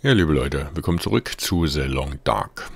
Ja, liebe Leute, willkommen zurück zu The Long Dark.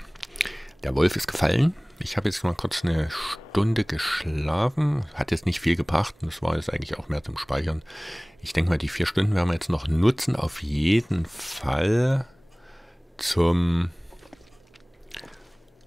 Der Wolf ist gefallen. Ich habe jetzt mal kurz eine Stunde geschlafen. Hat jetzt nicht viel gebracht. Das war jetzt eigentlich auch mehr zum Speichern. Ich denke mal, die vier Stunden werden wir jetzt noch nutzen. Auf jeden Fall zum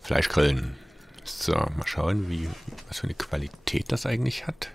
Fleischgrillen. So, mal schauen, wie, was für eine Qualität das eigentlich hat.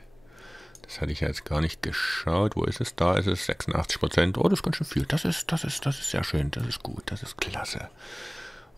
Das hatte ich ja jetzt gar nicht geschaut. Wo ist es? Da ist es 86 Prozent. Oh, das ist ganz schön viel. Das ist, das ist, das ist sehr schön. Das ist gut. Das ist klasse.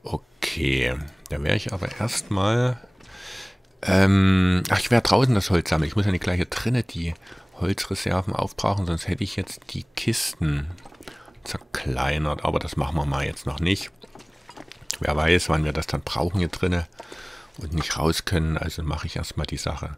Okay. Da wäre ich aber erstmal... Ähm, ach, ich werde draußen das Holz sammeln. Ich muss ja nicht gleich hier drinnen die Holzreserven aufbrauchen, sonst hätte ich jetzt die Kisten zerkleinert. Aber das machen wir mal jetzt noch nicht. Wer weiß, wann wir das dann brauchen hier drinnen und nicht raus können. Also mache ich erstmal die Sache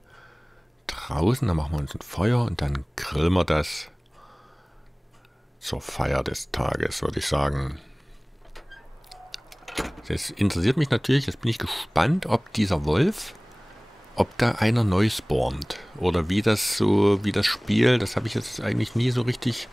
draußen, dann machen wir uns ein Feuer und dann grillen wir das zur Feier des Tages, würde ich sagen. Das interessiert mich natürlich, jetzt bin ich gespannt, ob dieser Wolf, ob da einer neu spawnt. Oder wie das so, wie das Spiel, das habe ich jetzt eigentlich nie so richtig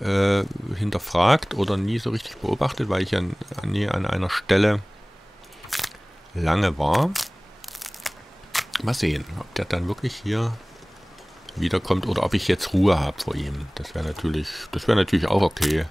äh, hinterfragt oder nie so richtig beobachtet, weil ich an, nie an einer Stelle lange war. Mal sehen, ob der dann wirklich hier wiederkommt oder ob ich jetzt Ruhe habe vor ihm. Das wäre natürlich, das wäre natürlich auch okay.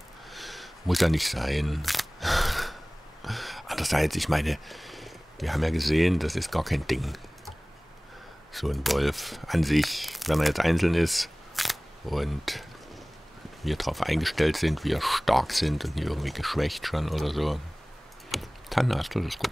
Muss ja nicht sein. Andererseits, ich meine, wir haben ja gesehen, das ist gar kein Ding. So ein Wolf an sich, wenn er jetzt einzeln ist und wir darauf eingestellt sind, wir stark sind und nie irgendwie geschwächt schon oder so. Dann du das gut.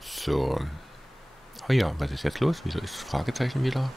So. Oh ja, was ist jetzt los? Wieso ist das Fragezeichen wieder?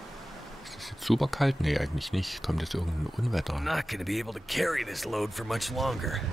Ist das jetzt super kalt? Nee, eigentlich nicht. Kommt jetzt irgendein Unwetter?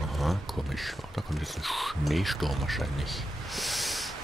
Aha, komisch. Oh, da kommt jetzt ein Schneesturm wahrscheinlich.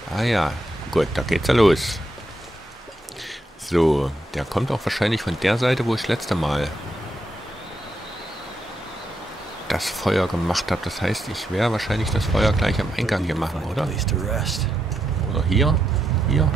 Ah ja, gut, da geht's ja los. So, der kommt auch wahrscheinlich von der Seite, wo ich das letzte Mal das Feuer gemacht habe. Das heißt, ich werde wahrscheinlich das Feuer gleich am Eingang hier machen, oder? Oder hier? Hier?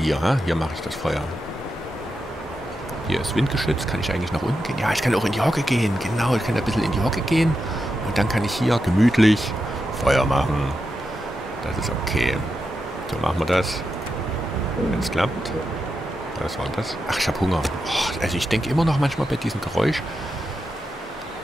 Hier, hier mache ich das Feuer. Hier ist Windgeschütz. Kann ich eigentlich nach unten gehen? Ja, ich kann auch in die Hocke gehen. Genau, ich kann ein bisschen in die Hocke gehen. Und dann kann ich hier gemütlich Feuer machen. Das ist okay. So machen wir das. Wenn es klappt. Was war das? Ach, ich habe Hunger. Oh, also ich denke immer noch manchmal bei diesem Geräusch,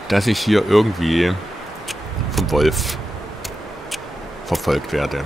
dass ich hier irgendwie vom Wolf verfolgt werde.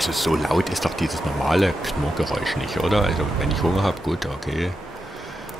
Also so laut ist doch dieses normale Knurrgeräusch nicht, oder? Also wenn ich Hunger habe, gut, okay.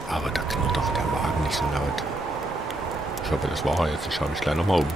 Aber da knurrt doch der Wagen nicht so laut. Ich hoffe, das war er jetzt. Ich schaue mich gleich nochmal um.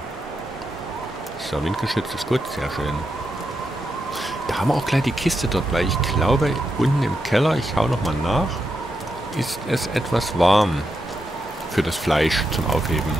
So, Windgeschützt ist gut, sehr schön. Da haben wir auch gleich die Kiste dort, weil ich glaube, unten im Keller, ich schaue nochmal nach, ist es etwas warm für das Fleisch zum Aufheben.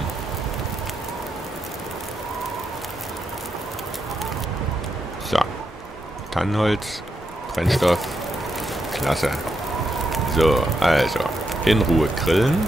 Tannenholz, Brennstoff. Klasse. So, also, in Ruhe grillen.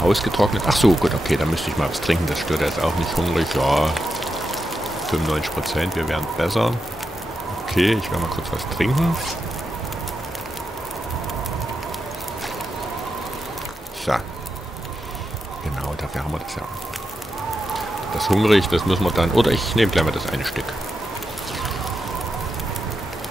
Ausgetrocknet. Ach so, gut, okay, da müsste ich mal was trinken. Das stört jetzt auch nicht hungrig. Ja, 95% wir werden besser. Okay, ich werde mal kurz was trinken. So. Genau, dafür haben wir das ja. Das hungrig, das müssen wir dann... Oder ich nehme gleich mal das eine Stück.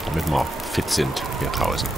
Damit wir fit sind hier draußen.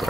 Gut.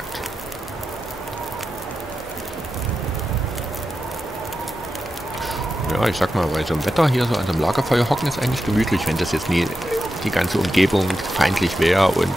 Ja, ich sag mal, bei so einem Wetter hier so an einem Lagerfeuer hocken ist eigentlich gemütlich, wenn das jetzt nie die ganze Umgebung feindlich wäre und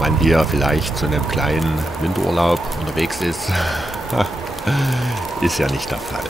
man hier vielleicht zu einem kleinen Winterurlaub unterwegs ist. ist ja nicht der Fall.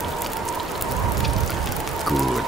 Gut.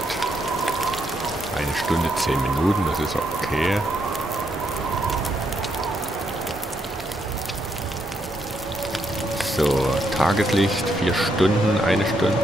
Eine Stunde, zehn Minuten, das ist okay. So, Tageslicht, vier Stunden, eine Stunde.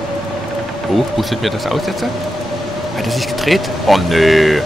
Oh, pustet mir das aus jetzt? Hat er sich gedreht? Oh, nö.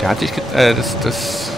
Der hat sich, äh, das, das,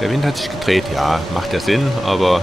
der Wind hat sich gedreht. Ja, macht ja Sinn, aber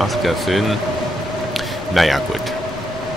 Macht ja Sinn. Naja, gut.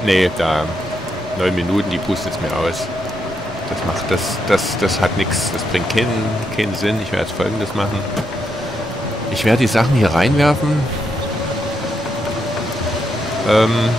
Nee, da neun Minuten, die pustet es mir aus. Das macht das, das, das hat nichts, das bringt keinen, keinen Sinn. Ich werde jetzt folgendes machen. Ich werde die Sachen hier reinwerfen. Ähm,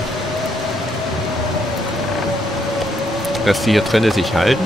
dass die hier drinnen sich halten.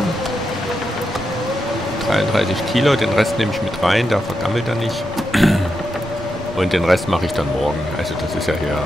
33 Kilo, den Rest nehme ich mit rein, da vergammelt er nicht. Und den Rest mache ich dann morgen. Also das ist ja hier...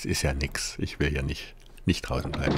Das ist ja nix. Ich will ja nicht, nicht draußen bleiben.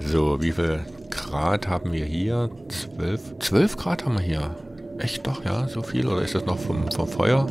So, wie viel Grad haben wir hier? 12, 12 Grad haben wir hier. Echt doch, ja, so viel? Oder ist das noch vom, vom Feuer?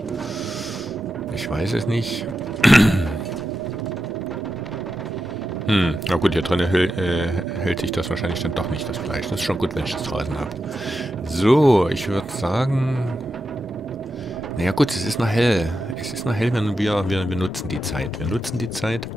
Ich weiß es nicht. Hm, na gut, hier drin hält, äh, hält sich das wahrscheinlich dann doch nicht, das Fleisch. Das ist schon gut, wenn ich das draußen habe. So, ich würde sagen... Naja gut, es ist noch hell. Es ist noch hell, wenn wir, wir, wir nutzen die Zeit. Wir nutzen die Zeit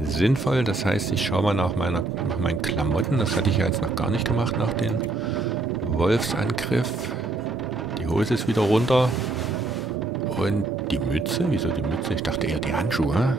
sinnvoll. Das heißt, ich schaue mal nach, meiner, nach meinen Klamotten. Das hatte ich ja jetzt noch gar nicht gemacht nach dem Wolfsangriff. Die Hose ist wieder runter. Und die Mütze? Wieso die Mütze? Ich dachte eher die Handschuhe.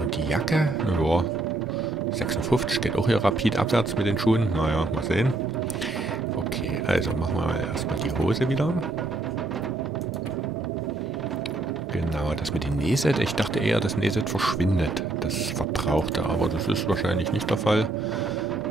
Und die Jacke? Ja, 56 geht auch hier rapid abwärts mit den Schuhen. Naja, mal sehen. Okay, also machen wir erstmal die Hose wieder. Genau, das mit dem Nähset. Ich dachte eher, das Nähset verschwindet. Das verbrauchte, aber das ist wahrscheinlich nicht der Fall.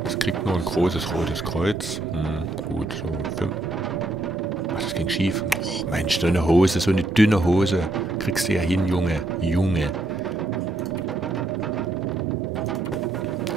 Es kriegt nur ein großes rotes Kreuz. Hm, gut, so fünf. Ach, das ging schief. Oh, Mensch, so eine Hose, so eine dünne Hose. Kriegst du ja hin, Junge. Junge.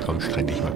Komm, streng dich mal.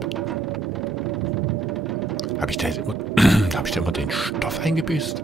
Habe ich, da immer, hab ich da immer den Stoff eingebüßt?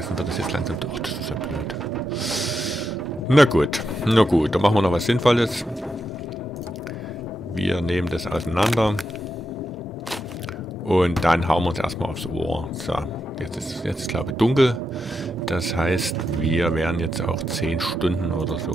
Nicht, wird das jetzt langsam... Ach, das ist ja blöd. Na gut, na gut, dann machen wir noch was Sinnvolles. Wir nehmen das auseinander. Und dann hauen wir uns erstmal aufs Ohr. So, jetzt ist, jetzt glaube ich dunkel. Das heißt, wir werden jetzt auch 10 Stunden oder so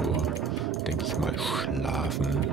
denke ich mal, schlafen.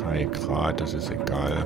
3 Grad, das ist egal.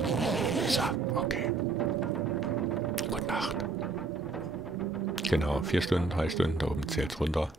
So, okay. Genau, 4 Stunden, 3 Stunden, da oben zählt es runter.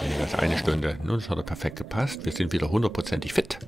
Weniger als eine Stunde. Nun, das hat er perfekt gepasst. Wir sind wieder hundertprozentig fit.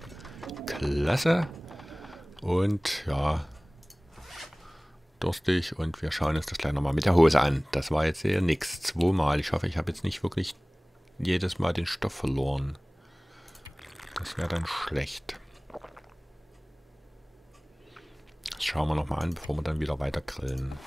Klasse. Und ja, durstig und wir schauen uns das gleich nochmal mit der Hose an. Das war jetzt hier nichts. Zweimal. Ich hoffe, ich habe jetzt nicht wirklich jedes Mal den Stoff verloren. Das wäre dann schlecht. Das schauen wir nochmal an, bevor wir dann wieder weiter grillen.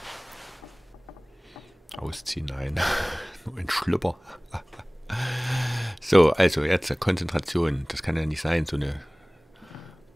Ausziehen, nein. Nur ein Schlüpper. so, also jetzt Konzentration. Das kann ja nicht sein, so eine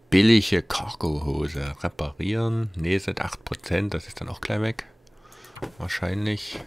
billige Cargo-Hose. Reparieren. Nähset 8%, das ist dann auch gleich weg. Wahrscheinlich.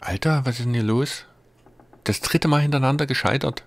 Alter, was ist denn hier los? Das dritte Mal hintereinander gescheitert.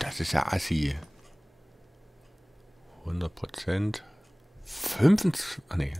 Das ist ja assi. 100 Prozent. 25, ah nee,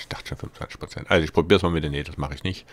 ich dachte schon 25 Prozent. Also ich probiere es mal mit nee, das mache ich nicht.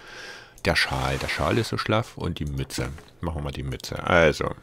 Der Schal, der Schal ist so schlaff und die Mütze. Machen wir mal die Mütze. Also,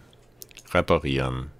reparieren.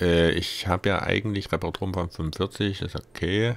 Äh, ich habe ja eigentlich Reparatur von 45, ist okay.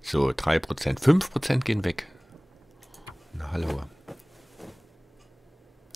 So, 3%. 5% gehen weg. Na hallo.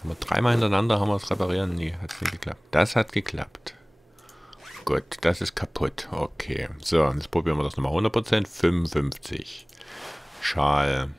Haben wir dreimal hintereinander haben wir es reparieren? Nee, hat nicht geklappt. Das hat geklappt. Gut, das ist kaputt. Okay. So, jetzt probieren wir das nochmal 100%. 55. Schal.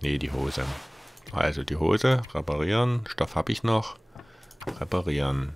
Nee, die Hose. Also die Hose, reparieren. Stoff habe ich noch. Reparieren.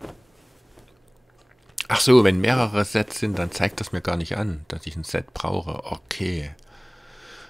Ach so, wenn mehrere Sets sind, dann zeigt das mir gar nicht an, dass ich ein Set brauche. Okay.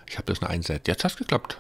Ich habe das nur ein Set. Jetzt hat es geklappt.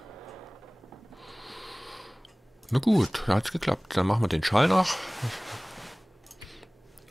Na gut, hat es geklappt. Dann machen wir den Schall noch.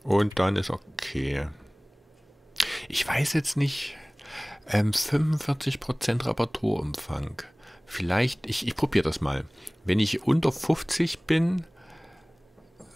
Und dann ist okay. Ich weiß jetzt nicht. Ähm, 45% Reparaturumfang. Vielleicht, ich, ich probiere das mal. Wenn ich unter 50 bin,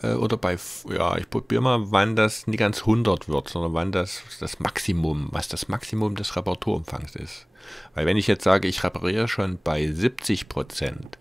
äh, oder bei, ja, ich probiere mal, wann das nicht ganz 100 wird, sondern wann das, das Maximum, was das Maximum des Reparaturumfangs ist. Weil wenn ich jetzt sage, ich repariere schon bei 70 Prozent,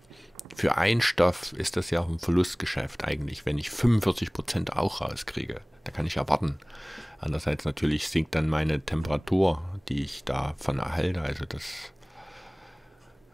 für einen Stoff ist das ja auch ein Verlustgeschäft eigentlich, wenn ich 45% auch rauskriege. Da kann ich erwarten. Andererseits natürlich sinkt dann meine Temperatur, die ich davon erhalte. Also das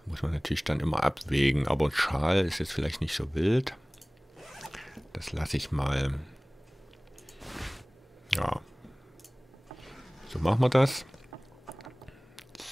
Muss man natürlich dann immer abwägen. Aber Schal ist jetzt vielleicht nicht so wild. Das lasse ich mal. Ja. So machen wir das.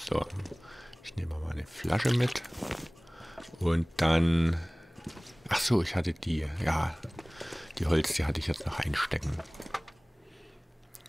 So. Ich nehme mal eine Flasche mit. Und dann... Ach so, ich hatte die. Ja, die Holz, die hatte ich jetzt noch einstecken.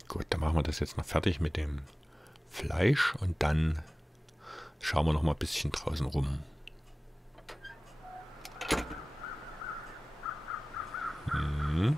Gut, dann machen wir das jetzt noch fertig mit dem Fleisch. Und dann schauen wir noch mal ein bisschen draußen rum. Hm.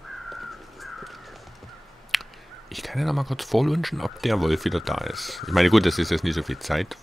Ich kann ja noch mal kurz vorlunschen, ob der Wolf wieder da ist. Ich meine, gut, das ist jetzt nicht so viel Zeit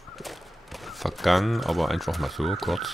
vergangen, aber einfach mal so kurz.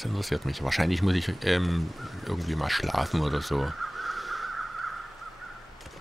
Das interessiert mich. Wahrscheinlich muss ich ähm, irgendwie mal schlafen oder so.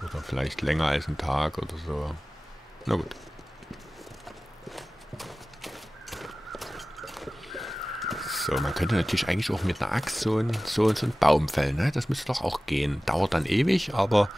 Oder vielleicht länger als einen Tag oder so. Na gut. So, man könnte natürlich eigentlich auch mit einer Axt so, ein, so, so einen Baum fällen. Ne? Das müsste doch auch gehen. Dauert dann ewig, aber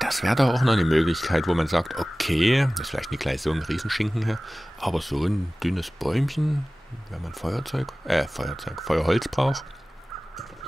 das wäre doch auch noch eine Möglichkeit, wo man sagt, okay, das ist vielleicht nicht gleich so ein Riesenschinken hier, aber so ein dünnes Bäumchen, wenn man Feuerzeug, äh, Feuerzeug, Feuerholz braucht.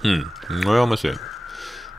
Hm, naja, mal sehen.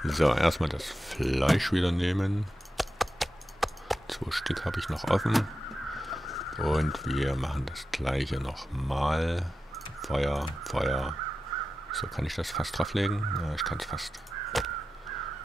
So, erstmal das Fleisch wieder nehmen. Zwei Stück habe ich noch offen. Und wir machen das gleiche nochmal. Feuer, Feuer. So, kann ich das fast drauflegen? Ja, ich kann es fast.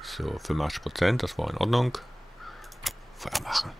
So, 85%, das war in Ordnung. Feuer machen.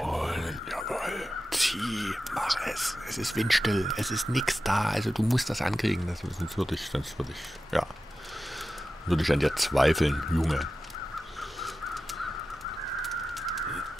On. Jawohl. Zieh, mach es. Es ist windstill. Es ist nichts da. Also du musst das ankriegen. Das, sonst würde ich, sonst würde ich, ja, würde ich an dir zweifeln, Junge.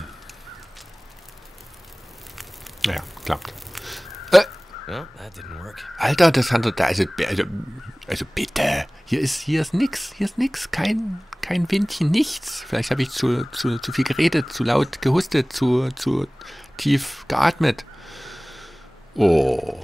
Naja, klappt. Äh, Alter, das handelt da, also, also, also bitte, hier ist, hier ist nix, hier ist nix, kein, kein Windchen, nichts. Vielleicht habe ich zu, zu, zu viel geredet, zu laut gehustet, zu, zu tief geatmet. Oh,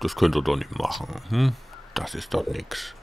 das könnt ihr doch nicht machen. Hm? Das ist doch nix.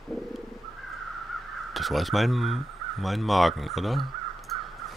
Das war jetzt mein, mein Magen, oder?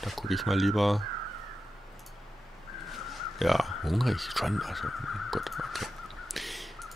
Da gucke ich mal lieber ja, hungrig schon. Also, gut, okay.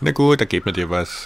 Na gut, da geht mir dir was.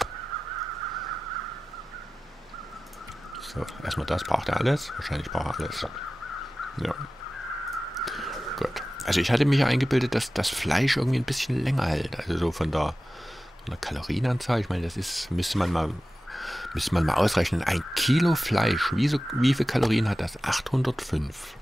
So, erstmal das. Braucht er alles? Wahrscheinlich braucht er alles. Ja. Gut. Also ich hatte mich eingebildet, dass das Fleisch irgendwie ein bisschen länger hält. Also so von der, von der Kalorienanzahl. Ich meine, das ist, müsste man mal, müsste man mal ausrechnen. Ein Kilo Fleisch, wie, so, wie viele Kalorien hat das? 805.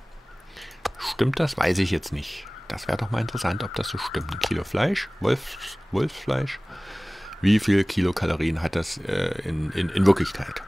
Stimmt das? Weiß ich jetzt nicht. Das wäre doch mal interessant, ob das so stimmt. Ein Kilo Fleisch, Wolfs, Wolfsfleisch. Wie viel Kilokalorien hat das äh, in, in, in Wirklichkeit?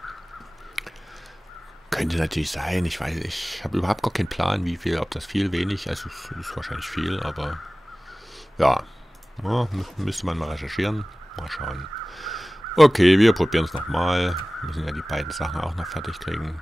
Könnte natürlich sein, ich weiß, ich habe überhaupt gar keinen Plan, wie viel, ob das viel, wenig, also es ist wahrscheinlich viel, aber ja, ja müsste man mal recherchieren, mal schauen. Okay, wir probieren es nochmal, müssen ja die beiden Sachen auch noch fertig kriegen.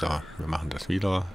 So, wir machen das wieder.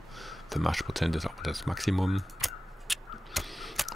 85% ist auch das Maximum,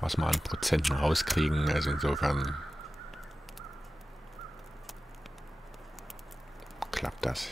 was wir an Prozenten rauskriegen. Also insofern klappt das.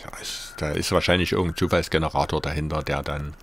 Da ist wahrscheinlich irgendein Zufallsgenerator dahinter, der dann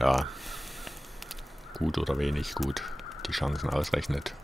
ja gut oder wenig gut die Chancen ausrechnet.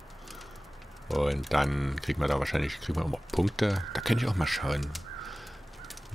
Und dann kriegt man da wahrscheinlich kriegt man immer Punkte. Da kann ich auch mal schauen,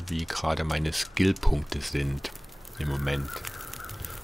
wie gerade meine Skillpunkte sind im Moment.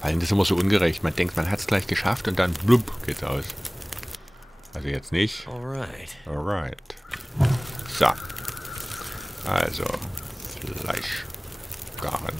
Weil das ist immer so ungerecht. Man denkt, man hat es gleich geschafft und dann blub geht's aus. Also jetzt nicht. Alright. Alright. So. Also, Fleisch garen.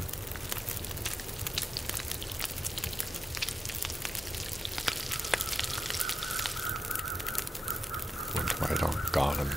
Und weiter garen.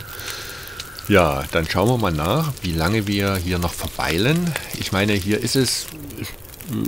Ja, dann schauen wir mal nach, wie lange wir hier noch verweilen. Ich meine, hier ist es,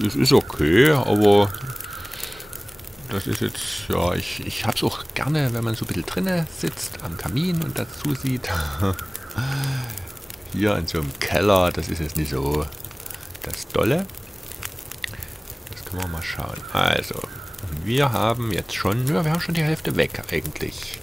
es ist okay, aber das ist jetzt, ja, ich, ich habe es auch gerne, wenn man so ein bisschen drinnen sitzt am Kamin und dazu sieht. hier in so einem Keller, das ist jetzt nicht so das Dolle. Das können wir mal schauen. Also, wir haben jetzt schon, ja, wir haben schon die Hälfte weg eigentlich.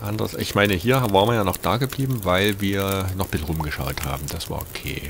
Anders, ich meine, hier waren wir ja noch da geblieben, weil wir noch ein bisschen rumgeschaut haben. Das war okay.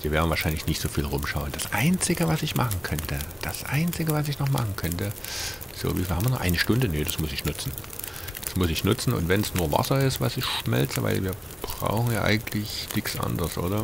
Hier werden wir wahrscheinlich nicht so viel rumschauen. Das Einzige, was ich machen könnte, das Einzige, was ich noch machen könnte, so, wie viel haben wir noch? Eine Stunde? Nee, das muss ich nutzen. Muss ich nutzen und wenn es nur Wasser ist, was ich schmelze, weil wir brauchen ja eigentlich nichts anderes, oder?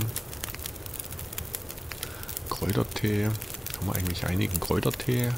Kräutertee. Haben wir eigentlich einigen Kräutertee.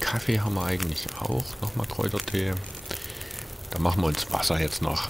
Kaffee haben wir eigentlich auch. Nochmal Kräutertee. Da machen wir uns Wasser jetzt noch.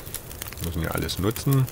Müssen wir alles nutzen.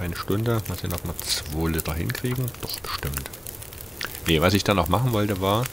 Eine Stunde. Mal sehen, ob wir zwei Liter hinkriegen. Doch, bestimmt. Nee, was ich dann noch machen wollte, war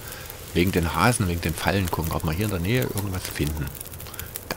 wegen den Hasen, wegen den Fallen gucken, ob wir hier in der Nähe irgendwas finden.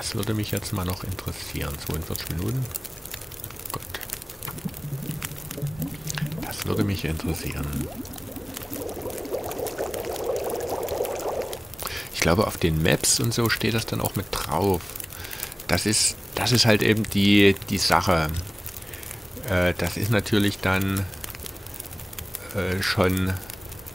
Das würde mich jetzt mal noch interessieren. 42 Minuten. Gut. Das würde mich interessieren. Ich glaube, auf den Maps und so steht das dann auch mit drauf das ist, das ist halt eben die, die Sache. Äh, das ist natürlich dann äh, schon,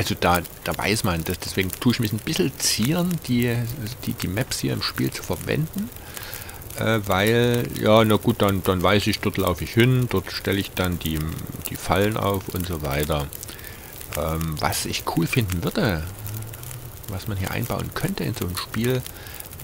also da, da weiß man, dass, deswegen tue ich mich ein bisschen zieren, die, die, die Maps hier im Spiel zu verwenden. Äh, weil, ja, na gut, dann, dann weiß ich, dort laufe ich hin, dort stelle ich dann die, die Fallen auf und so weiter. Ähm, was ich cool finden würde, was man hier einbauen könnte in so ein Spiel,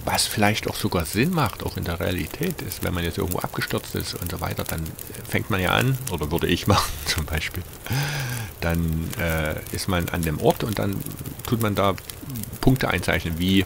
was vielleicht auch sogar Sinn macht, auch in der Realität ist, wenn man jetzt irgendwo abgestürzt ist und so weiter, dann fängt man ja an, oder würde ich machen zum Beispiel, dann äh, ist man an dem Ort und dann tut man da Punkte einzeichnen, wie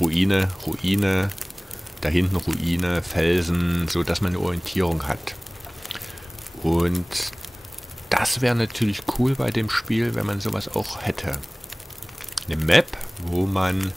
Ruine, Ruine, da hinten Ruine, Felsen, so dass man eine Orientierung hat. Und das wäre natürlich cool bei dem Spiel, wenn man sowas auch hätte. Eine Map, wo man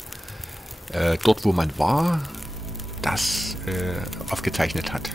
äh, dort, wo man war, das äh, aufgezeichnet hat.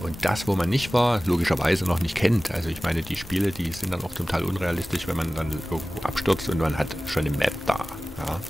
Und das, wo man nicht war, logischerweise noch nicht kennt. Also ich meine, die Spiele, die sind dann auch zum Teil unrealistisch, wenn man dann irgendwo abstürzt und man hat schon eine Map da. Ja.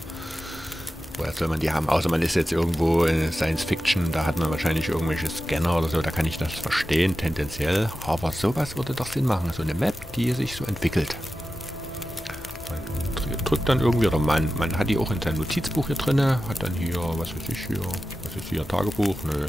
Woher soll man die haben? Außer man ist jetzt irgendwo in Science Fiction, da hat man wahrscheinlich irgendwelche Scanner oder so, da kann ich das verstehen, tendenziell. Aber sowas würde doch Sinn machen. So eine Map, die sich so entwickelt drückt dann irgendwie, oder man, man hat die auch in seinem Notizbuch hier drin, hat dann hier, was weiß ich hier, was ist hier, Tagebuch, ne,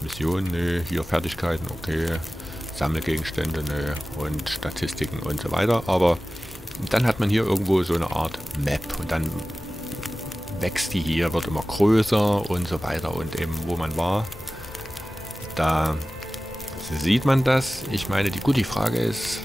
Mission, ne, hier Fertigkeiten, okay, Sammelgegenstände, ne, und Statistiken und so weiter, aber dann hat man hier irgendwo so eine Art Map und dann wächst die hier, wird immer größer und so weiter und eben wo man war, da sieht man das. Ich meine, die gute Frage ist,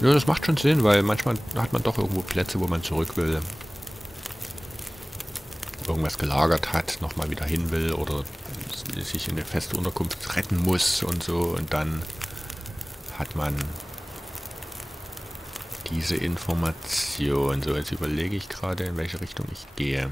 ja, das macht schon Sinn, weil manchmal hat man doch irgendwo Plätze, wo man zurück will. Irgendwas gelagert hat, nochmal wieder hin will oder sich in eine feste Unterkunft retten muss und so. Und dann hat man diese Information. So, jetzt überlege ich gerade, in welche Richtung ich gehe.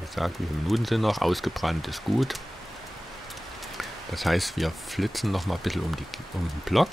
Wie gesagt, wie viele Minuten sind noch? Ausgebrannt ist gut. Das heißt, wir flitzen nochmal ein bisschen um, die, um den Block.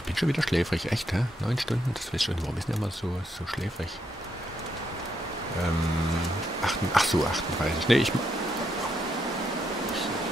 Ich bin schon wieder schläfrig, echt, hä? Neun Stunden, das weiß schon. Warum ist denn immer so, so schläfrig? Ähm, achten, ach so, 38. Ne, ich...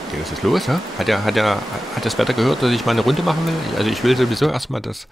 Okay, das ist los, hä? Hat er, hat er, hat das Wetter gehört, dass ich mal eine Runde machen will? Also ich will sowieso erstmal das,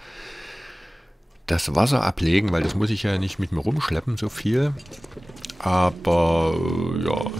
das Wasser ablegen, weil das muss ich ja nicht mit mir rumschleppen, so viel. Aber, ja...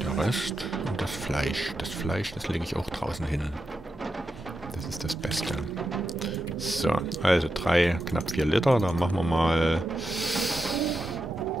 Der Rest und das Fleisch. Das Fleisch, das lege ich auch draußen hin ist das Beste. So, also drei, knapp vier Liter. Dann machen wir mal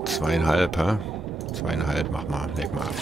zweieinhalb, hä? Zweieinhalb, mach mal, leg mal ab.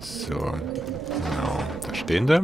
So, genau, da stehen sie.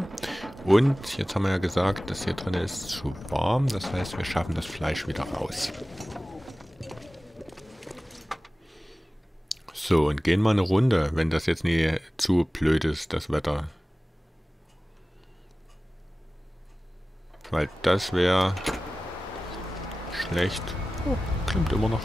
Und jetzt haben wir ja gesagt, das hier drin ist zu warm. Das heißt, wir schaffen das Fleisch wieder raus. So, und gehen mal eine Runde, wenn das jetzt nie zu blöd ist, das Wetter. Weil das wäre schlecht. Oh, klimmt immer noch.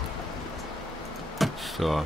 So.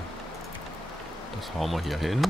Das hauen wir hier hin.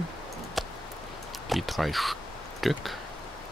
Die drei Stück.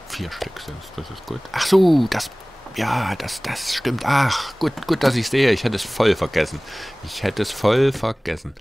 Vier Stück sind es, das ist gut. Ach so, das... Ja, das, das stimmt. Ach, gut, gut, dass ich sehe. Ich hätte es voll vergessen. Ich hätte es voll vergessen.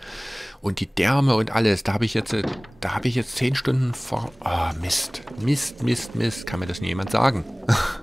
Und die Därme und alles, da habe ich jetzt, da habe ich jetzt zehn Stunden vor... Oh, Mist. Mist, Mist, Mist. Kann mir das nie jemand sagen.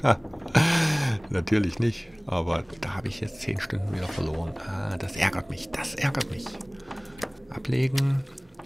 natürlich nicht. Aber da habe ich jetzt 10 Stunden wieder verloren. Ah, das ärgert mich. Das ärgert mich. Ablegen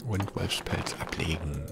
und Wolfspelz ablegen.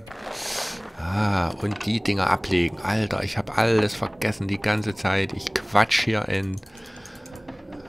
Ah, und die Dinger ablegen. Alter, ich habe alles vergessen die ganze Zeit. Ich quatsch hier in...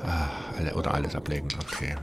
Ah, alle, oder alles ablegen. Okay.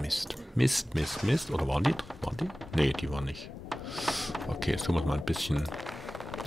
Mist. Mist, Mist, Mist. Oder waren die? Waren die? Nee, die waren nicht. Okay, jetzt tun wir es mal ein bisschen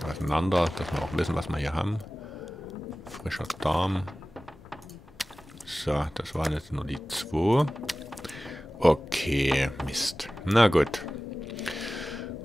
auseinander, dass wir auch wissen, was wir hier haben. Frischer Darm. So, das waren jetzt nur die zwei. Okay, Mist. Na gut.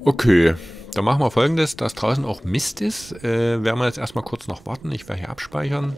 Okay, dann machen wir folgendes, dass draußen auch Mist ist, äh, werden wir jetzt erstmal kurz noch warten. Ich werde hier abspeichern.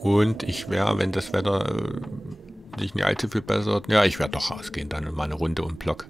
Und ich werde, wenn das Wetter äh, nicht allzu viel bessert, ja, ich werde doch rausgehen, dann mal eine Runde um Block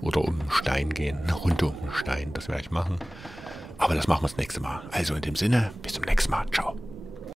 oder um Stein gehen. Eine Runde um Stein, das werde ich machen. Aber das machen wir das nächste Mal. Also in dem Sinne, bis zum nächsten Mal. Ciao.